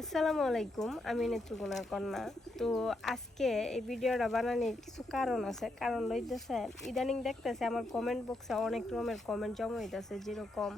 আসসালামু আলাইকুম, আমি নেত্রকোনার কন্যা। তো আজকে এই ভিডিওটা বানানোর কিছু কারণ আছে। কারণ লইতেছে ইদানিং দেখতেছে আমার কমেন্ট বক্সে অনেক রকমের কমেন্ট জমা হইতেছে, যেরকম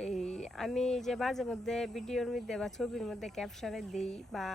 এই, আমি যে মাঝে মধ্যে ভিডিওর মধ্যে বা ছবির মধ্যে ক্যাপশনে দিই বা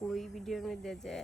কই ভিডিওর মধ্যে যে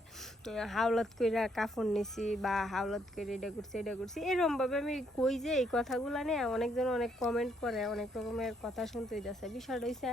হাওলাত কইরা কাফন নিছি বা হাওলাত করে এটা করছি এটা করছি এরকমভাবে আমি কই যে এই কথাগুলো নিয়ে অনেকজন অনেক কমেন্ট করে, অনেক রকমের কথা শুনতে হইতেছে। বিষয়টা হইছে,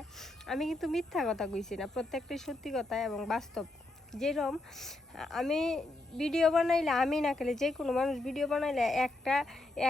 আমি কিন্তু মিথ্যা কথা কইছি না। প্রত্যেকটাই সত্যি কথা এবং বাস্তব। যেরকম আমি ভিডিও বানাইলে আমি না খেলে যে কোনো মানুষ ভিডিও বানাইলে একটা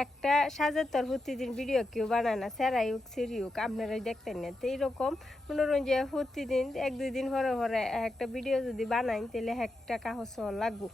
একটা সাজার তর প্রতিদিন ভিডিও কেউ বানায় না স্যারাই হোক, সেরি হোক, আপনারাই দেখতেন না। তো এইরকম মনোরঞ্জন প্রতিদিন, এক, দুই দিন পরে পরে একটা ভিডিও যদি বানাই, তাহলে একটা কাগজ লাগবো।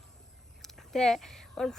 তে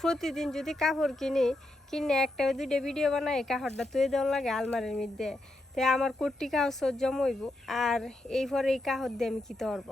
প্রতিদিন যদি কাপড় কিনি, কিনে একটা দুইটা ভিডিও বানাই, কাপড়টা তুই দেওয়া লাগে আলমারির মধ্যে। তে আমার কোটি কাগজ জমইব, আর এই পরে এই কাহর দিয়ে আমি কিতে পারব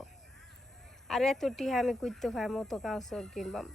আর এত টিহা আমি করতে পাই মতো কাগজ কিনবাম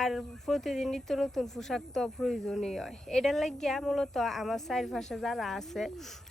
আর প্রতিদিন নিত্য নতুন পোশাক তো প্রয়োজনই হয় এটার লাগিয়া মূলত আমার চারপাশে যারা আছে,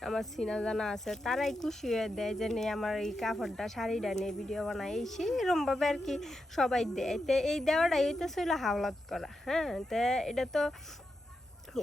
আমার চিনা জানা আছে, তারাই খুশি হয়ে দেয় যে, নে, আমার এই কাপড়টা, শাড়িটা নিয়ে ভিডিও বানায় এই সেরমভাবে আর কি সবাই দেয়। তো এই দেওয়াটাই হইতে ছিল হাওলাত করা। হ্যাঁ তো এটা তো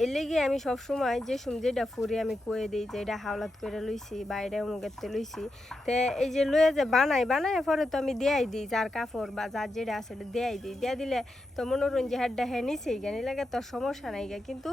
এর লেগে আমি সব সময় যে যেটা ফুরি আমি কয়ে দিই যে এটা হাওলাত করে লইছি বা এটা অমুকেতে লইছি, তে এই যে লয়ে যে বানাই বানাই পরে তো আমি দেয়াই দিই, যার কাপড় বা যার যেটা আছে এটা দেয়াই দিই। দেয়া দিলে তো মনোরঞ্জন হ্যাডটা হ্যাঁ নিছেই গেন লাগে তোর সমস্যা নাই গা। কিন্তু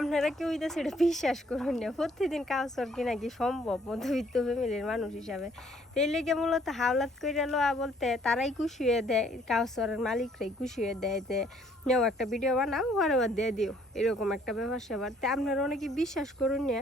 আপনারা কেউ এটা সেটা বিশ্বাস করুন না। প্রতিদিন কাজ কিনা কি সম্ভব? মধ্যবিত্ত ফ্যামিলির মানুষ হিসাবে। তো এই লেগে মূলত হাওলাত করে লোয়া বলতে তারাই খুশি হয়ে দেয়, কাউসরের মালিকরাই খুশি হয়ে দেয় যে, নেও একটা ভিডিও বানাও, ঘরে দিয়ে দিও। এরকম একটা ব্যাপার সেবার তো আপনারা অনেকে বিশ্বাস করুন না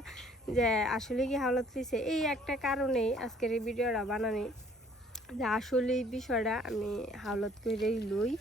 যে, আসলে কি হাওলাত দিছে এই একটা কারণেই আজকের এই ভিডিওটা বানানি। যে আসলে এই বিষয়টা আমি হাওলাত করেই লই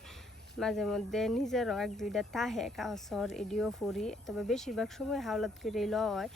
মাঝে মধ্যে নিজেরও এক, দুইটা তাহে কাউসর এডিও ফুরি তবে বেশিরভাগ সময় হাওলাত কেড়ে লয়,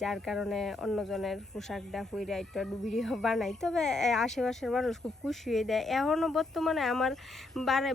যার কারণে অন্যজনের পোশাকটা পইরা একটু ভিডিও বানাই। তবে আশেপাশের মানুষ খুব খুশি হয়ে দেয়। এখনও বর্তমানে আমার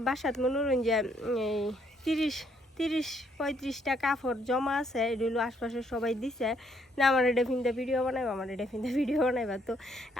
বাসাত মনোরঞ্জন এই, তিরিশ তিরিশ পঁয়ত্রিশটা কাপড় জমা আছে এগুলো আশপাশে সবাই দিছে। না, আমার এটা ফিনতে ভিডিও বানাইবা, আমার এটা ফিনতে ভিডিও বানাইবা। তো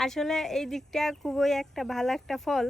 আসলে এই দিকটা খুবই একটা ভালো একটা ফল।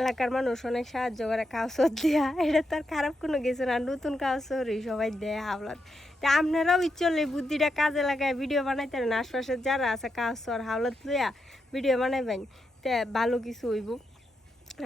এলাকার মানুষ অনেক সাহায্য করে কাউসর দেয়া। এটা তো আর খারাপ কোনো কিছু না, নতুন কাউসরই সবাই দেয় হাওলাত। তা আপনারাও ইচ্ছলে বুদ্ধিটা কাজে লাগায় ভিডিও বানাইতে পারেন আশপাশের যারা আছে কাউসর, হাওলাত লইয়া ভিডিও বানাইবেন, তে ভালো কিছু হইব।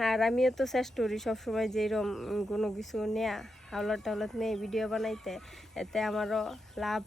আর আমিও তো চেষ্টা করি সবসময় যে এরম কোনো কিছু নেয়া হাওলাত টাওলাত নিয়ে ভিডিও বানাইতে। এতে আমারও লাভ।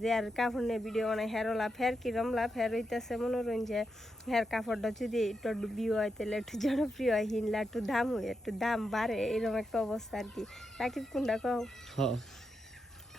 যে আর কাপড় নিয়ে ভিডিও বানাই হেরও লাভ। হের কিরম লাভ? হের হইতেছে মনোরঞ্জন হের কাপড়টা যদি একটু ডুবিও হয় তাহলে একটু জনপ্রিয় হয় হিনলা একটু দাম হয় একটু দাম বাড়ে এরকম একটা অবস্থা আর কি। রাকিব কোনটা কও?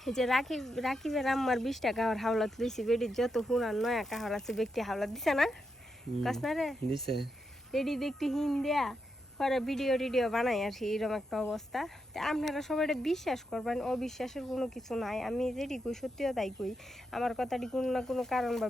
এই যে রাকিব রাকিবের আম্মার বিশ টাকা আর হাওলাত লইছি বেডির যত পুরান নয়া কাহর আছে ব্যক্তি হাওলাত দিছে না? কাস না রে? দিছে। রেডি দেখতে হিন দেয়া, পরে ভিডিও টিডিও বানাই আর কি, এরকম একটা অবস্থা। তা আপনারা সবাই এটা বিশ্বাস করবেন, অবিশ্বাসের কোনো কিছু নাই। আমি যেটি কই, সত্যিও তাই কই। আমার কথাটি কোনো না কোনো কারণ বা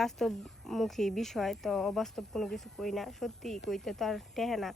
বাস্তবমুখী বিষয়, তো অবাস্তব কোনো কিছু কই না। সত্যি কইতে তো আর টেহে না।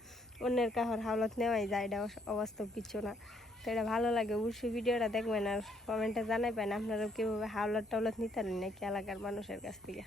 অন্যের কাহর হাওলাত নেওয়াই যায়, এটা অবাস্তব কিছু না। তো এটা ভালো লাগে, অবশ্যই ভিডিওটা দেখবেন আর কমেন্টে জানাবেন আপনারা কীভাবে হাওলাত টাওলাত নিতে পারেন নাকি এলাকার মানুষের কাছ থেকে?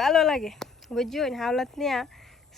ভালো লাগে, বুঝছেন? হাওলাত নিয়া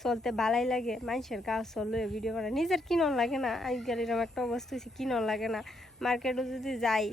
চলতে ভালাই লাগে, মানুষের কাজ চললে ভিডিও বানায়। নিজের কিনন লাগে না আজকাল এরকম একটা অবস্থা হয়েছে কিনন লাগে না। মার্কেটে যদি যাই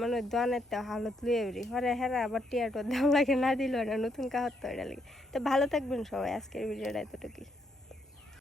মানে দোয়ানের তো হালত লুয়ে বেরি হরে হেরা, আবার টিয়াটো দেওয়া লাগে, না দিল না, নতুন কাহত তো এটা লাগে। তো ভালো থাকবেন সবাই, আজকের ভিডিওটা এতটুকুই।